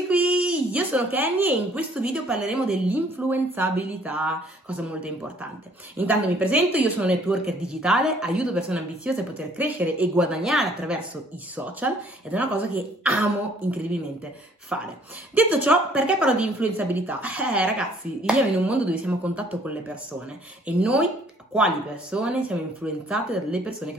Eccoci qui, io sono Kenny e in questo video parleremo dell'influenzabilità, cosa molto importante. Intanto mi presento, io sono networker digitale, aiuto persone ambiziose a poter crescere e guadagnare attraverso i social ed è una cosa che amo incredibilmente fare. Detto ciò, perché parlo di influenzabilità? Eh ragazzi, viviamo in un mondo dove siamo a contatto con le persone e noi quali persone siamo influenzate dalle persone che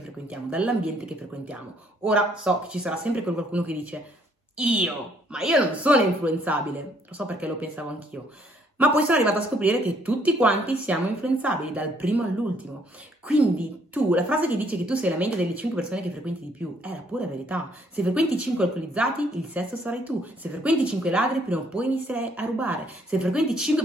frequentiamo, dall'ambiente che frequentiamo. Ora so che ci sarà sempre qualcuno che dice io, ma io non sono influenzabile, lo so perché lo pensavo anch'io, ma poi sono arrivata a scoprire che tutti quanti siamo influenzabili, dal primo all'ultimo. Quindi tu, la frase che dice che tu sei la media delle 5 persone che frequenti di più, è la pura verità. Se frequenti 5 alcolizzati, il sesto sarai tu. Se frequenti 5 ladri, prima o poi inizierai a rubare. Se frequenti 5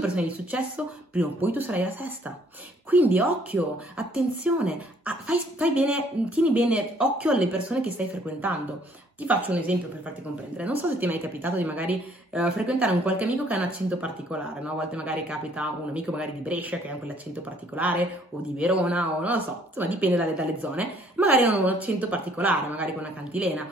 persone di successo, prima o poi tu sarai la sesta. Quindi occhio, attenzione, fai, fai bene, tieni bene occhio alle persone che stai frequentando. Ti faccio un esempio per farti comprendere. Non so se ti è mai capitato di magari uh, frequentare un qualche amico che ha un accento particolare, no? A volte magari capita un amico magari di Brescia che ha quell'accento particolare, o di Verona, o non lo so, insomma dipende dalle, dalle zone. Magari hanno un accento particolare, magari con una cantilena.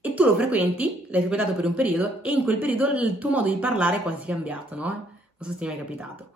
E tu lo frequenti, l'hai frequentato per un periodo, e in quel periodo il tuo modo di parlare è quasi cambiato, no? Non so se ti è mai capitato.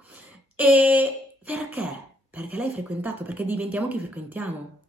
E perché? Perché l'hai frequentato, perché diventiamo chi frequentiamo.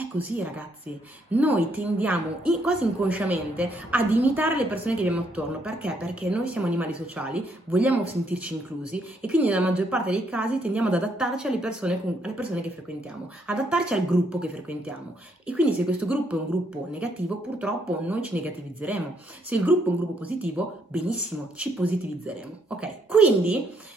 È così ragazzi, noi tendiamo quasi inconsciamente ad imitare le persone che abbiamo attorno, perché? Perché noi siamo animali sociali, vogliamo sentirci inclusi e quindi nella maggior parte dei casi tendiamo ad adattarci alle persone, alle persone che frequentiamo, adattarci al gruppo che frequentiamo. E quindi se questo gruppo è un gruppo negativo purtroppo noi ci negativizzeremo, se il gruppo è un gruppo positivo benissimo ci positivizzeremo, ok? Quindi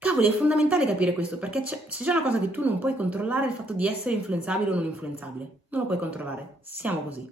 Cavoli, è fondamentale capire questo, perché c'è, se c'è una cosa che tu non puoi controllare è il fatto di essere influenzabile o non influenzabile. Non lo puoi controllare, siamo così.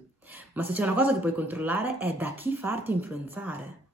Ma se c'è una cosa che puoi controllare è da chi farti influenzare.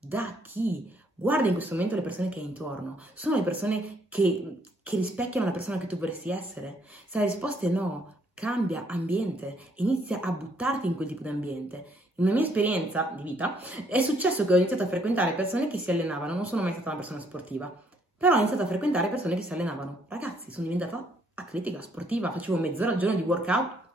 Da chi? Guarda in questo momento le persone che hai intorno. Sono le persone che, che rispecchiano la persona che tu vorresti essere? Se la risposta è no, cambia ambiente, inizia a buttarti in quel tipo di ambiente nella mia esperienza di vita è successo che ho iniziato a frequentare persone che si allenavano, non sono mai stata una persona sportiva, però ho iniziato a frequentare persone che si allenavano. Ragazzi, sono diventata atletica, sportiva, facevo mezz'ora al giorno di workout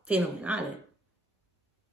fenomenale.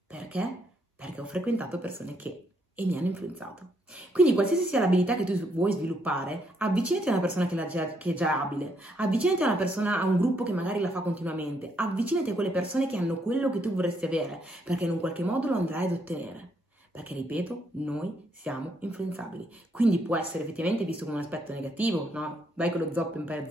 Perché? Perché ho frequentato persone che e mi hanno influenzato. Quindi qualsiasi sia l'abilità che tu vuoi sviluppare, avvicinati a una persona che, già, che, è già abile, avvicinati a una persona, a un gruppo che magari la fa continuamente, avvicinati a quelle persone che hanno quello che tu vorresti avere, perché in un qualche modo lo andrai ad ottenere. Perché, ripeto, noi siamo influenzabili. Quindi può essere effettivamente visto come un aspetto negativo, no? Vai con lo zoppo impari a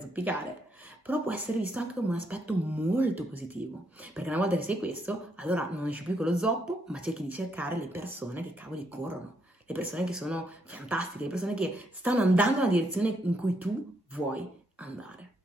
zoppicare però può essere visto anche come un aspetto molto positivo, perché una volta che sei questo, allora non esci più con lo zoppo, ma cerchi di cercare le persone che cavoli corrono, le persone che sono fantastiche, le persone che stanno andando nella direzione in cui tu vuoi andare.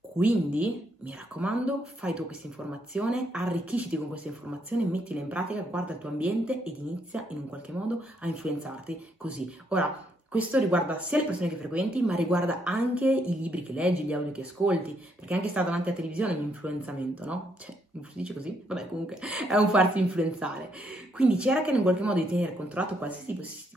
Quindi, mi raccomando, fai tu questa informazione, arricchisciti con questa informazione, mettila in pratica, guarda il tuo ambiente ed inizia in un qualche modo a influenzarti così. Ora, questo riguarda sia le persone che frequenti, ma riguarda anche i libri che leggi, gli audio che ascolti, perché anche stare davanti alla televisione è un influenzamento, no? Cioè, si dice così? Vabbè, comunque è un farsi influenzare. Quindi cerca in qualche modo di tenere controllato qualsiasi,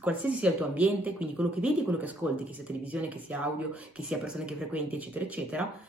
qualsiasi sia il tuo ambiente, quindi quello che vedi, quello che ascolti, che sia televisione, che sia audio, che sia persone che frequenti, eccetera, eccetera,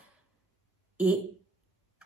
e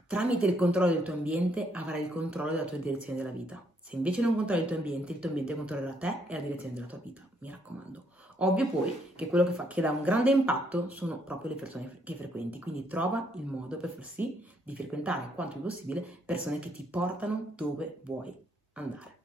tramite il controllo del tuo ambiente avrai il controllo della tua direzione della vita. Se invece non controlli il tuo ambiente, il tuo ambiente controllerà te e la direzione della tua vita, mi raccomando. Ovvio poi che quello che, fa, che dà un grande impatto sono proprio le persone che frequenti, quindi trova il modo per far sì di frequentare quanto più possibile persone che ti portano dove vuoi andare.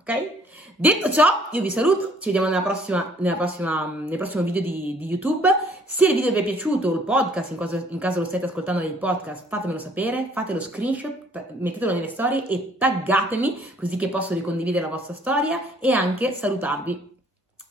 Ok? Detto ciò, io vi saluto, ci vediamo nella prossima, nella prossima, nel prossimo video di, di, YouTube. Se il video vi è piaciuto, il podcast, in caso, in caso lo state ascoltando nel podcast, fatemelo sapere, fate lo screenshot, mettetelo nelle storie e taggatemi così che posso ricondividere la vostra storia e anche salutarvi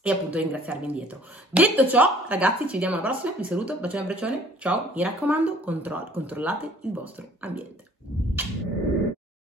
e appunto ringraziarvi indietro. Detto ciò, ragazzi, ci vediamo alla prossima. Vi saluto, bacione e abbraccione. Ciao, mi raccomando, controll- controllate il vostro ambiente.